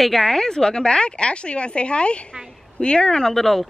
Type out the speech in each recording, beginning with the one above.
Hey guys, welcome back. Ashley, you want to say hi? Hi. We are on a little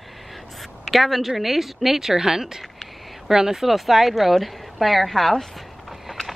scavenger na nature hunt. We're on this little side road by our house.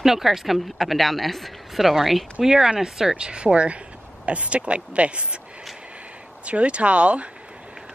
No cars come up and down this, so don't worry. We are on a search for a stick like this. It's really tall.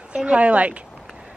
It's And probably it's, like,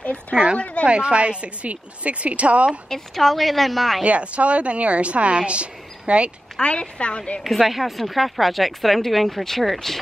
it's taller know, than probably mine. five, six feet, six feet tall. It's taller than mine. Yeah, it's taller than yours, huh. Ash? Right? I just found it. Because I have some craft projects that I'm doing for church.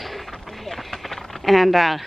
And uh,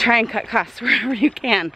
try and cut costs wherever you can.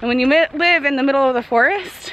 And when you live in the middle of the forest,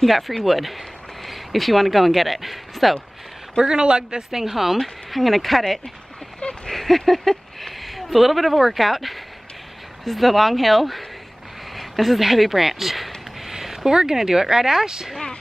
you got free wood if you want to go and get it. So we're gonna lug this thing home. I'm gonna cut it. it's a little bit of a workout. This is the long hill. This is the heavy branch. But we're gonna do it, right Ash? Yeah.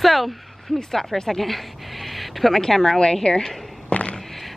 So, let me stop for a second to put my camera away here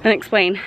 and explain.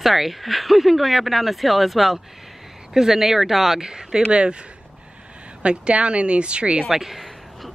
Sorry, we've been going up and down this hill as well because the neighbor dog, they live like down in these trees, Yeah. like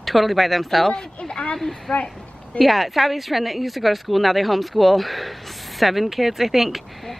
totally by themselves. It's, Abby's friend. Yeah, it's Abby's friend that used to go to school. Now they homeschool seven kids, I think. Yeah.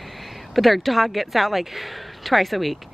But their dog gets out like twice a week.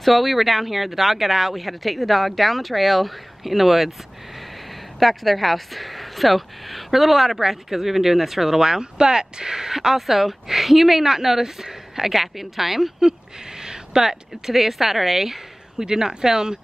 So while we were down here, the dog got out. We had to take the dog down the trail in the woods back to their house. So we're a little out of breath because we've been doing this for a little while. But also, you may not notice a gap in time. but today is Saturday. We did not film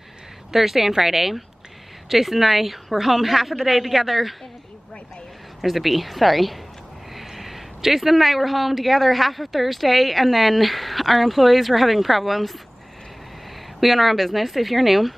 Thursday and Friday. Jason and I were home half of the day together. There's a bee, sorry. Jason and I were home together half of Thursday and then our employees were having problems. We own our own business if you're new.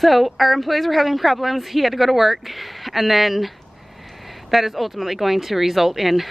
So our employees were having problems. He had to go to work and then that is ultimately going to result in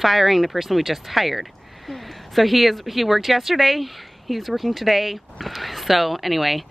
firing the person we just hired. Hmm. So he is he worked yesterday, he's working today. So anyway,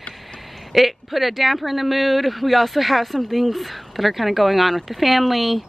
it put a damper in the mood. We also have some things that are kind of going on with the family.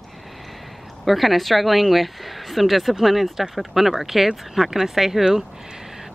We're kind of struggling with some discipline and stuff with one of our kids. I'm not gonna say who.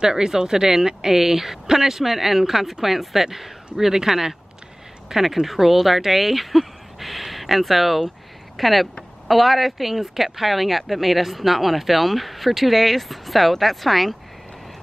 That resulted in a punishment and consequence that really kind of kind of controlled our day. and so kind of a lot of things kept piling up that made us not want to film for two days. So that's fine.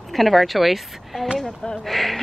It's kind of our choice. That is a photo.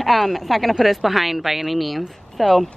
Um, it's not gonna put us behind by any means. So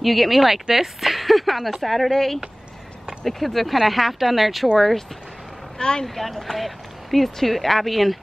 you get me like this on a Saturday. The kids have kind of half done their chores. I'm done with it. These two, Abby and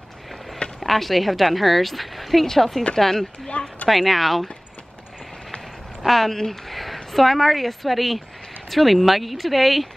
Ashley, have done hers. I think Chelsea's done Yeah. by now. Um, so I'm already a sweaty. It's really muggy today.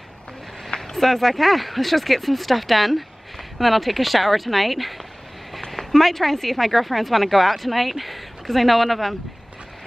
So I was like, ah, let's just get some stuff done. And then I'll take a shower tonight. I might try and see if my girlfriends want to go out tonight because I know one of them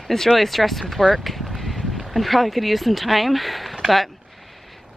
is really stressed with work and probably could use some time, but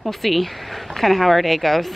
we'll see kind of how our day goes.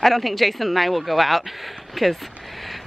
I don't think Jason and I will go out because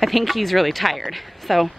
I think he's really tired. So, all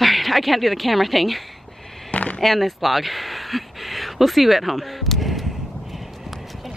right, I can't do the camera thing and this vlog. we'll see you at home.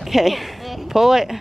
Okay, pull it.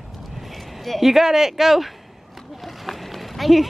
You got it, go. You,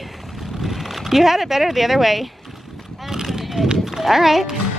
you had it better the other way. I'm gonna do it this way. All right.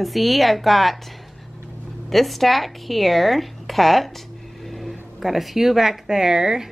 Can see I've got this stack here cut. Got a few back there.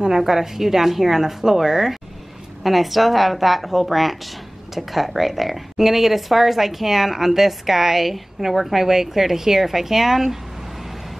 And I've got a few down here on the floor. And I still have that whole branch to cut right there. I'm gonna get as far as I can on this guy. I'm gonna work my way clear to here if I can.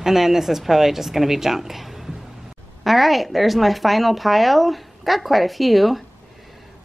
And then this is probably just gonna be junk. All right, there's my final pile. Got quite a few.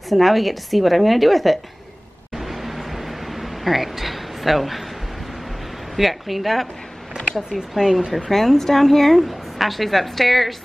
So now we get to see what I'm gonna do with it. All right, so we got cleaned up. Chelsea's playing with her friends down here. Ashley's upstairs.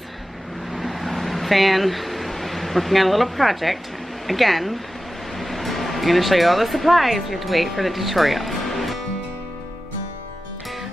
Fan, working on a little project. Again, I'm gonna show you all the supplies. We have to wait for the tutorial.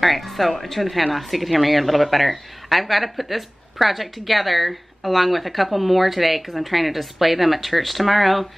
All right, so I turned the fan off so you can hear me a little bit better. I've got to put this project together along with a couple more today because I'm trying to display them at church tomorrow.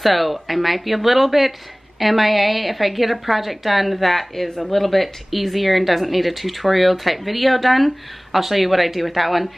So I might be a little bit MIA if I get a project done that is a little bit easier and doesn't need a tutorial type video done. I'll show you what I do with that one.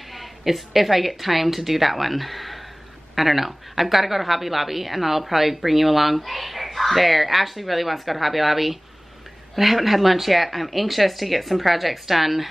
It's if I get time to do that one. I don't know. I've got to go to Hobby Lobby and I'll probably bring you along there. Ashley really wants to go to Hobby Lobby, but I haven't had lunch yet. I'm anxious to get some projects done.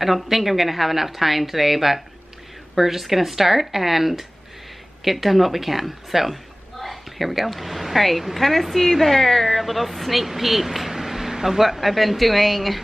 I don't think I'm gonna have enough time today, but we're just gonna start and get done what we can. So here we go. All right, you can kind of see there a little sneak peek of what I've been doing.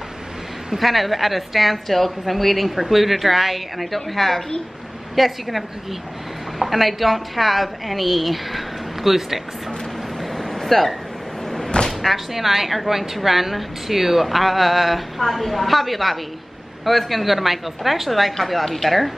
I'm kind of at a standstill because I'm waiting for glue to dry and I don't have, yes, you can have a cookie. And I don't have any glue sticks. So, Ashley and I are going to run to uh, Hobby Lobby. Hobby Lobby. I was gonna go to Michael's, but I actually like Hobby Lobby better.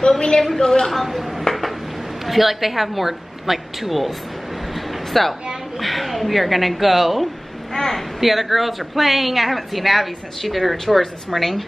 But we never go to Hobby Lobby. I feel like they have more like tools. So, we are gonna go. The other girls are playing. I haven't seen Abby since she did her chores this morning.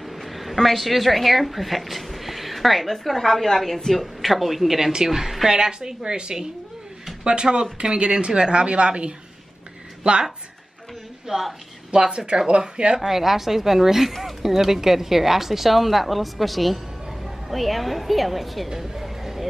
Are my shoes right here? Perfect. All right, let's go to Hobby Lobby and see what trouble we can get into. Right, Ashley? Where is she? What trouble can we get into at Hobby Lobby? Lots? lots. Lots of trouble. Yep. All right, Ashley's been really, really good here. Ashley, show them that little squishy. Wait, I want to see how much it is.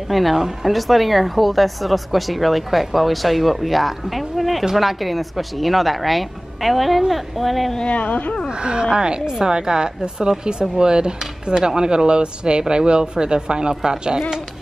I know. I'm just letting her hold this little squishy really quick while we show you what we got. I wanna, Because we're not getting the squishy. You know that, right? I wanna know, wanna know. All right, so I got this little piece of wood because I don't want to go to Lowe's today, but I will for the final project.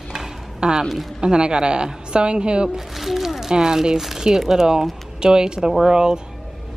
Um, and then I got a sewing hoop and these cute little Joy to the World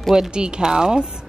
wood decals.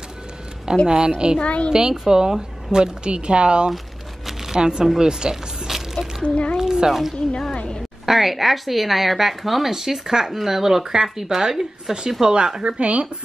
And then a nine. thankful wood decal and some glue sticks. It's nine ninety nine. All right, Ashley and I are back home and she's cutting the little crafty bug. So she pulled out her paints.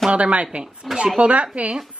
Well, they're my paints. Yeah, she pulled out paints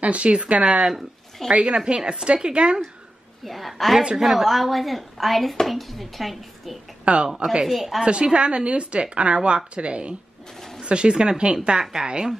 and she's gonna, are you gonna paint a stick again? Yeah, I no, kind of- I wasn't. I just painted a tiny stick. Oh, okay. So she found a new stick on our walk today. So she's gonna paint that guy.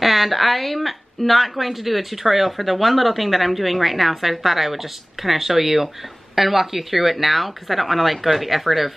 And I'm not going to do a tutorial for the one little thing that I'm doing right now. So I thought I would just kind of show you and walk you through it now because I don't want to like go to the effort of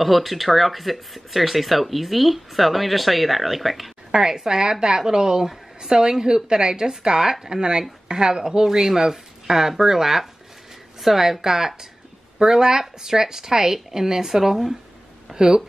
a whole tutorial because it's seriously so easy. So let me just show you that really quick. All right, so I had that little sewing hoop that I just got and then I have a whole ream of uh, burlap. So I've got burlap stretched tight in this little hoop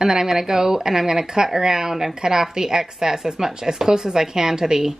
and then I'm gonna go and I'm gonna cut around and cut off the excess as much as close as I can to the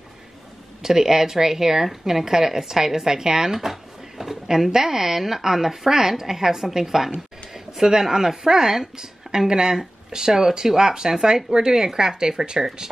to the edge right here. I'm gonna cut it as tight as I can. And then on the front, I have something fun. So then on the front, I'm gonna show two options. So I, we're doing a craft day for church.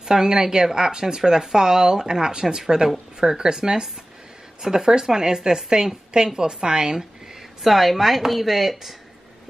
So I'm gonna give options for the fall and options for the for Christmas. So the first one is this thank, thankful sign. So I might leave it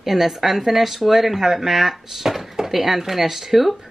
in this unfinished wood and have it match the unfinished hoop.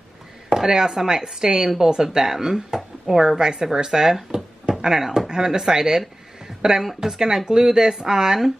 But I also might stain both of them or vice versa. I don't know. I haven't decided. But I'm just going to glue this on.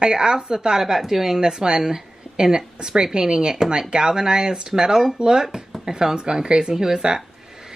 I also thought about doing this one in spray painting it in like galvanized metal look. My phone's going crazy. Who is that?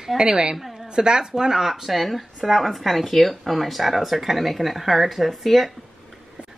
Anyway, so that's one option. So that one's kind of cute. Oh, my shadows are kind of making it hard to see it.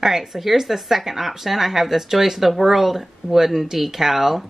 All right, so here's the second option. I have this Joy to the World wooden decal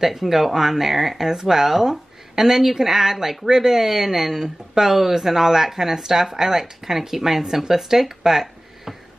that can go on there as well. And then you can add like ribbon and bows and all that kind of stuff. I like to kind of keep mine simplistic, but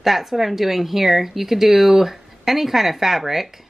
that's what I'm doing here. You could do any kind of fabric.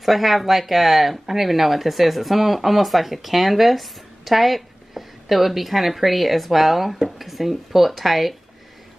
So I have like a, I don't even know what this is. It's almost like a canvas type that would be kind of pretty as well because then you pull it tight.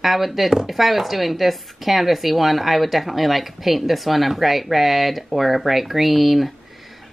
I would, if I was doing this canvasy one, I would definitely like paint this one a bright red or a bright green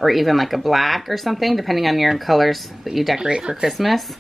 or even like a black or something, depending on your colors that you decorate for Christmas.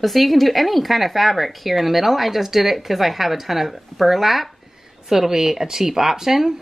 But so you can do any kind of fabric here in the middle. I just did it because I have a ton of burlap, so it'll be a cheap option.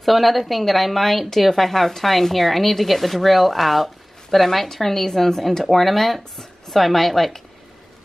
So another thing that I might do if I have time here, I need to get the drill out, but I might turn these into ornaments. So I might like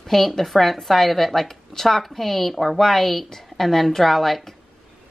paint the front side of it like chalk paint or white and then draw like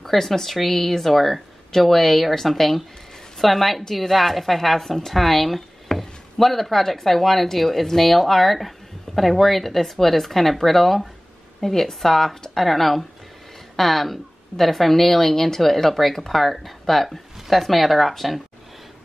Christmas trees or joy or something. So I might do that if I have some time. One of the projects I want to do is nail art, but I worry that this wood is kind of brittle. Maybe it's soft, I don't know. Um, that if I'm nailing into it, it'll break apart. But that's my other option.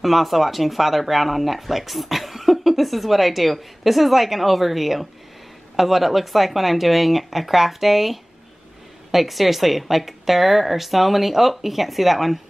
I'm also watching Father Brown on Netflix. this is what I do. This is like an overview of what it looks like when I'm doing a craft day. Like seriously, like there are so many, oh, you can't see that one.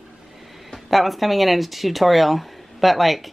That one's coming in in a tutorial. But like,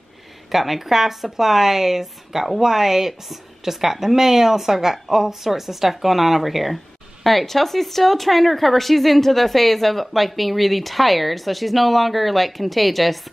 got my craft supplies, got wipes, just got the mail, so I've got all sorts of stuff going on over here. All right, Chelsea's still trying to recover. She's into the phase of like being really tired, so she's no longer like contagious.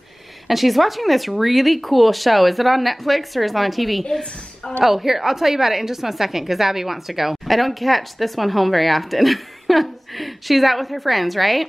And she's watching this really cool show. Is it on Netflix or is it on TV? It's on Oh, here, I'll tell you about it in just one second because Abby wants to go. I don't catch this one home very often. she's out with her friends, right?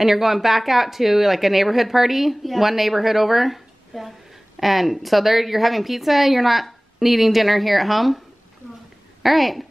And you're going back out to like a neighborhood party, Yeah. one neighborhood over. Yeah. And so there you're having pizza, you're not needing dinner here at home? No. All right.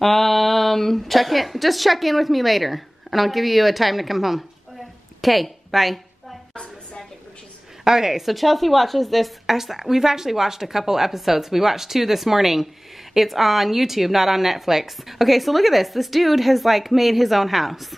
Um, check in, just check in with me later and I'll give you a time to come home. Okay. Okay, bye. Bye. In a second, which is Okay, so Chelsea watches this. We've actually watched a couple episodes. We watched two this morning. It's on YouTube, not on Netflix. Okay, so look at this. This dude has like made his own house.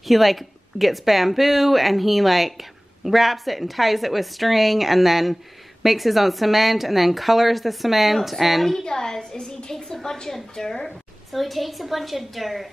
He like gets bamboo and he like wraps it and ties it with string and then makes his own cement and then colors the No, cement so and what he does is he takes a bunch of dirt. So he takes a bunch of dirt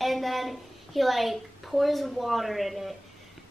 and then he like pours water in it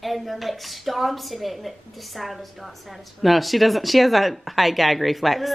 and then like stomps in it and the sound is not satisfying. no, she doesn't. She has a high gag reflex.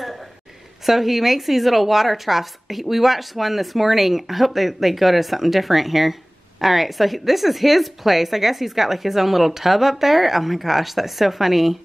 So he makes these little water troughs. We watched one this morning. I hope they, they go to something different here. All right, so he, this is his place. I guess he's got like his own little tub up there. Oh my gosh, that's so funny.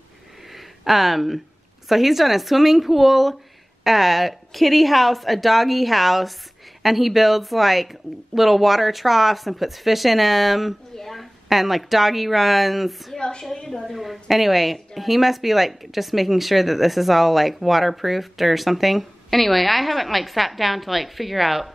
Um, so he's done a swimming pool, a kitty house, a doggy house, and he builds like little water troughs and puts fish in them Yeah. and like doggy runs. Here, I'll show you another one. Anyway, he must be like just making sure that this is all like waterproofed or something. Anyway, I haven't like sat down to like figure out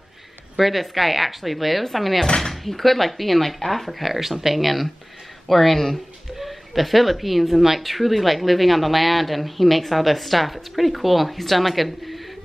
where this guy actually lives. I mean, it, he could like be in like Africa or something and or in the Philippines and like truly like living on the land and he makes all this stuff. It's pretty cool. He's done like a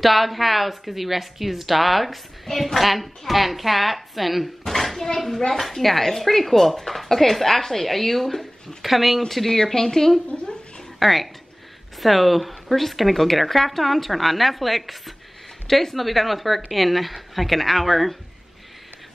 dog house because he rescues dogs And, and cat. and cats and he like rescues yeah, it. it's pretty cool. Okay, so Ashley, are you coming to do your painting? Mhm. All right. So we're just gonna go get our craft on, turn on Netflix. Jason will be done with work in like an hour,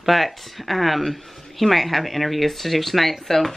but um, he might have interviews to do tonight. So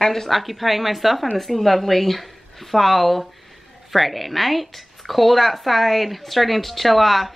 I'm just occupying myself on this lovely fall Friday night. It's cold outside, starting to chill off.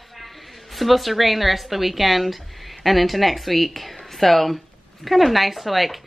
It's supposed to rain the rest of the weekend and into next week. So it's kind of nice to like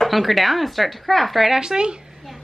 hunker down and start to craft, right Ashley? Yeah.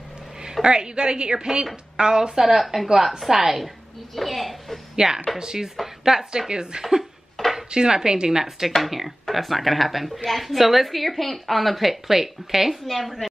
All right, you gotta get your paint all set up and go outside. Yeah. Yeah, because she's, that stick is, she's not painting that stick in here. That's not gonna happen. Yeah. So let's get your paint on the plate, okay? it's never gonna.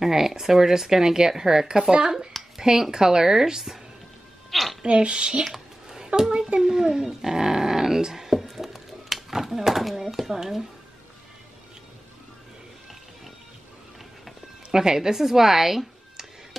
All right, so we're just gonna get her a couple Some. paint colors There's shit. I don't like the noise. and I don't think that's fun. okay, this is why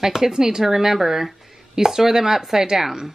my kids need to remember you store them upside down.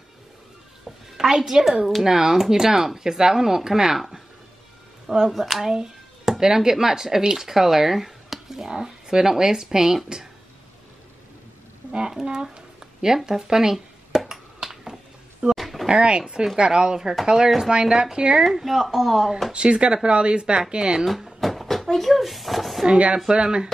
I do. No, you don't because that one won't come out. Well, I. They don't get much of each color, Yeah. so we don't waste paint. Is that enough? Yep, that's plenty. All right, so we've got all of her colors lined up here. Not all. She's got to put all these back in. Like you have so And got to put them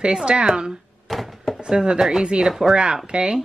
face down so that they're easy to pour out, okay?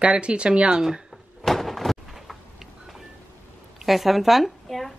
Got to teach them young. Guys having fun? Yeah.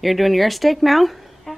You're doing your steak now? Yeah.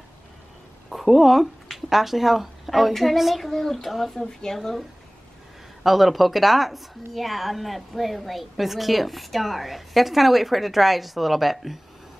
Cool. Ashley, how? Oh, I'm oh, trying to make little dots of yellow. oh, little polka dots. Yeah, on the blue, like It's little cute. stars. You have to kind of wait for it to dry just a little bit.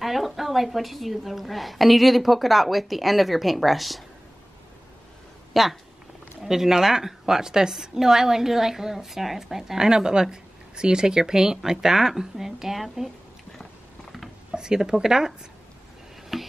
I don't know like what to do the rest. And you do the polka dot with the end of your paintbrush. Yeah. Did you know that? Watch this. No, I want to do like little stars by that. I know, but look. So you take your paint like that. I'm dab it. See the polka dots? And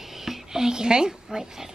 I can Okay. wipe that.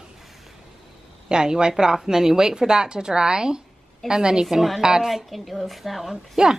Yeah, you wipe it off and then you wait for that to dry. It's And then you can one, add- I can do it for that one. Yeah.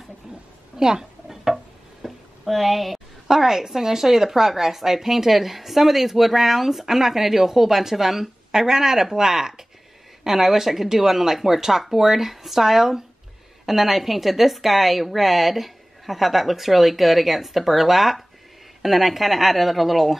Yeah. But All right, so I'm going to show you the progress. I painted some of these wood rounds. I'm not going to do a whole bunch of them. I ran out of black. And I wish I could do one like more chalkboard style. And then I painted this guy red. I thought that looks really good against the burlap. And then I kind of added a little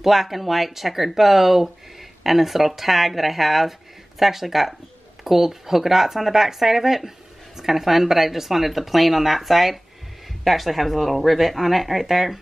black and white checkered bow and this little tag that I have. It's actually got gold polka dots on the back side of it. It's kind of fun, but I just wanted the plain on that side. It actually has a little rivet on it right there.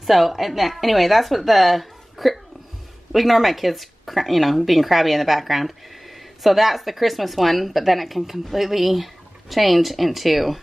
So anyway, that's what the, ignore my kids, you know, being crabby in the background. So that's the Christmas one, but then it can completely change into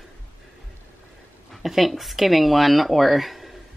a Thanksgiving one or,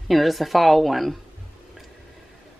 you know, just a fall one.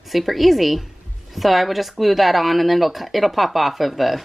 Super easy. So I would just glue that on and then it'll, it'll pop off of the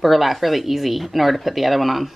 burlap really easy in order to put the other one on.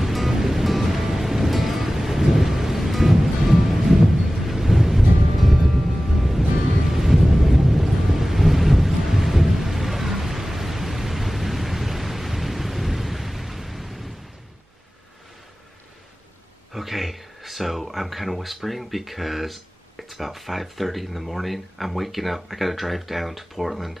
Of whispering because it's about 5.30 in the morning. I'm waking up, I gotta drive down to Portland.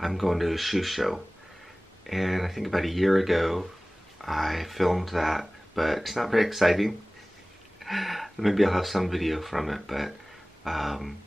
I'm going to a shoe show. And I think about a year ago, I filmed that, but it's not very exciting. Maybe I'll have some video from it, but um,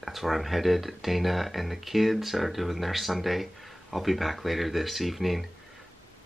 that's where I'm headed. Dayna and the kids are doing their Sunday. I'll be back later this evening.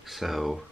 So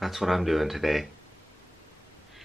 that's what I'm doing today.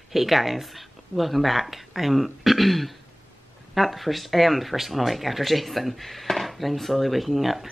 Hey guys, welcome back. I'm not the first, I am the first one awake after Jason, but I'm slowly waking up.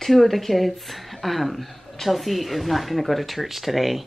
Two of the kids, um, Chelsea is not gonna go to church today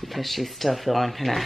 because she's still feeling kind of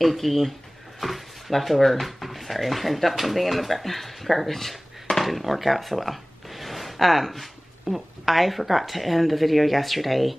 achy, leftover, sorry, I'm trying to dump something in the garbage. Didn't work out so well. Um, I forgot to end the video yesterday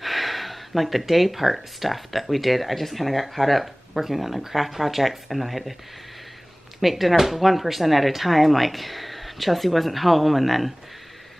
like the day part stuff that we did, I just kind of got caught up working on the craft projects and then I had to make dinner for one person at a time. Like Chelsea wasn't home and then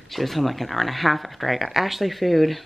she was home like an hour and a half after I got Ashley food.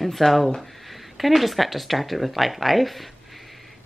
And so kind of just got distracted with life life.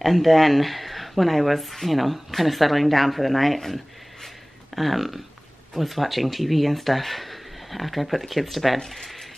And then when I was, you know, kind of settling down for the night and um, was watching TV and stuff after I put the kids to bed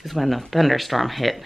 is when the thunderstorm hit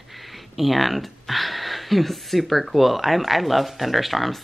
and it was super cool. I, I love thunderstorms.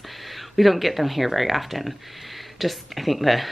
We don't get them here very often. Just, I think the,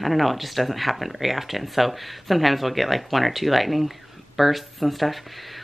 I don't know, it just doesn't happen very often. So sometimes we'll get like one or two lightning bursts and stuff,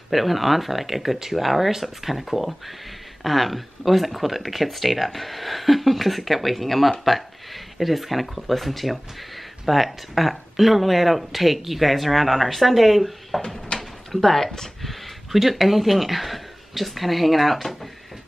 but it went on for like a good two hours, so it was kind of cool. Um, it wasn't cool that the kids stayed up because it kept waking them up, but it is kind of cool to listen to. But uh, normally I don't take you guys around on our Sunday, but if we do anything just kind of hanging out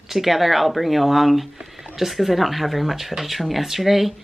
together, I'll bring you along just because I don't have very much footage from yesterday.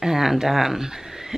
And um,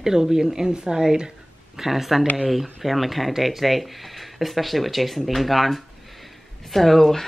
it'll be an inside kind of Sunday family kind of day today, especially with Jason being gone. So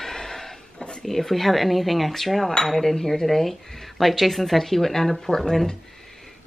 let's see if we have anything extra, I'll add it in here today. Like Jason said, he went down to Portland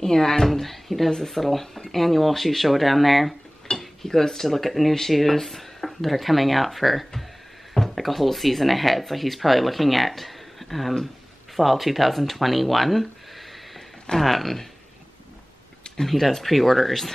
and he does this little annual shoe show down there. He goes to look at the new shoes that are coming out for like a whole season ahead. So he's probably looking at um, fall 2021. Um, and he does pre-orders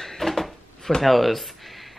for those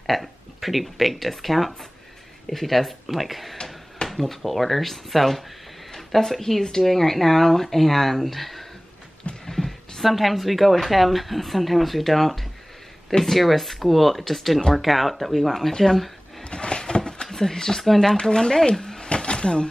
at pretty big discounts if he does like multiple orders. So that's what he's doing right now and sometimes we go with him, sometimes we don't. This year with school, it just didn't work out that we went with him. So he's just going down for one day. So,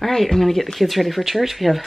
all right, I'm gonna get the kids ready for church. We have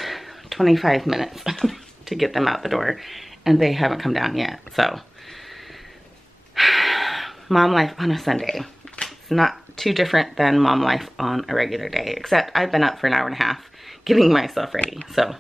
25 minutes to get them out the door and they haven't come down yet. So, mom life on a Sunday. It's not too different than mom life on a regular day, except I've been up for an hour and a half getting myself ready. So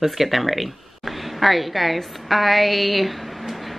let's get them ready. All right, you guys, I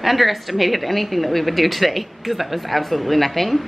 underestimated anything that we would do today because that was absolutely nothing.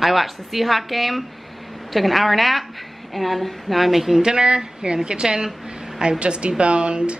I watched the Seahawk game, took an hour nap, and now I'm making dinner here in the kitchen. I've just deboned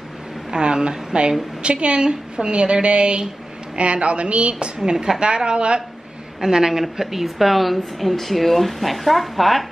um, my chicken from the other day and all the meat. I'm gonna cut that all up and then I'm gonna put these bones into my crock pot.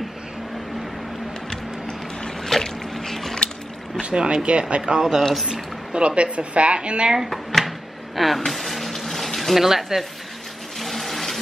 Actually I wanna get like all those little bits of fat in there. Um, I'm gonna let this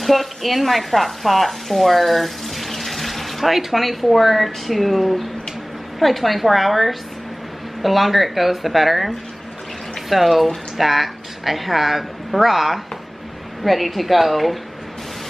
cook in my crock pot for probably 24 to probably 24 hours. The longer it goes, the better. So that I have broth ready to go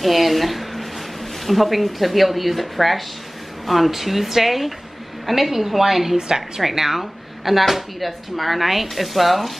in, I'm hoping to be able to use it fresh on Tuesday. I'm making Hawaiian haystacks right now and that will feed us tomorrow night as well.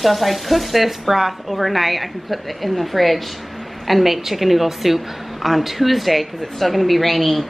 So if I cook this broth overnight, I can put it in the fridge and make chicken noodle soup on Tuesday because it's still gonna be rainy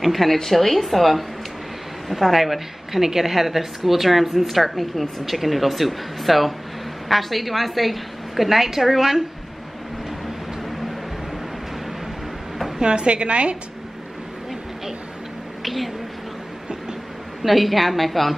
and kind of chilly. So um, I thought I would kind of get ahead of the school germs and start making some chicken noodle soup. So Ashley, do you wanna say good night to everyone? You wanna say goodnight? Can I have your phone? No, you can have my phone.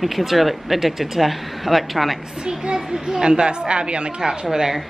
My kids are addicted to electronics. Because we can't And thus Abby on the couch over there.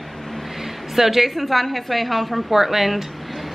So Jason's on his way home from Portland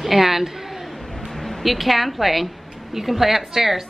and you can play. You can play upstairs.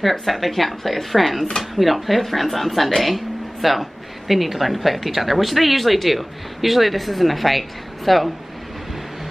They're upset they can't play with friends. We don't play with friends on Sunday. So they need to learn to play with each other, which they usually do. Usually this isn't a fight. So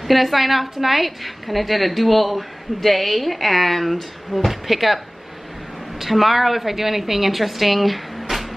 gonna sign off tonight. Kind of did a dual day and we'll pick up tomorrow if I do anything interesting.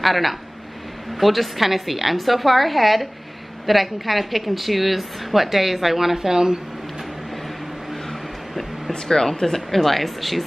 I don't know. We'll just kind of see. I'm so far ahead that I can kind of pick and choose what days I want to film. This girl doesn't realize that she's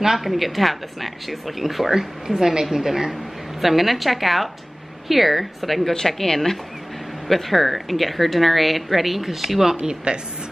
not going to get to have the snack she's looking for because I'm making dinner. So I'm going to check out here so that I can go check in with her and get her dinner ready because she won't eat this.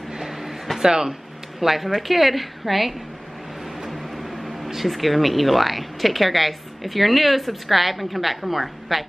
So, life of a kid, right? She's giving me evil eye. Take care, guys. If you're new, subscribe and come back for more. Bye.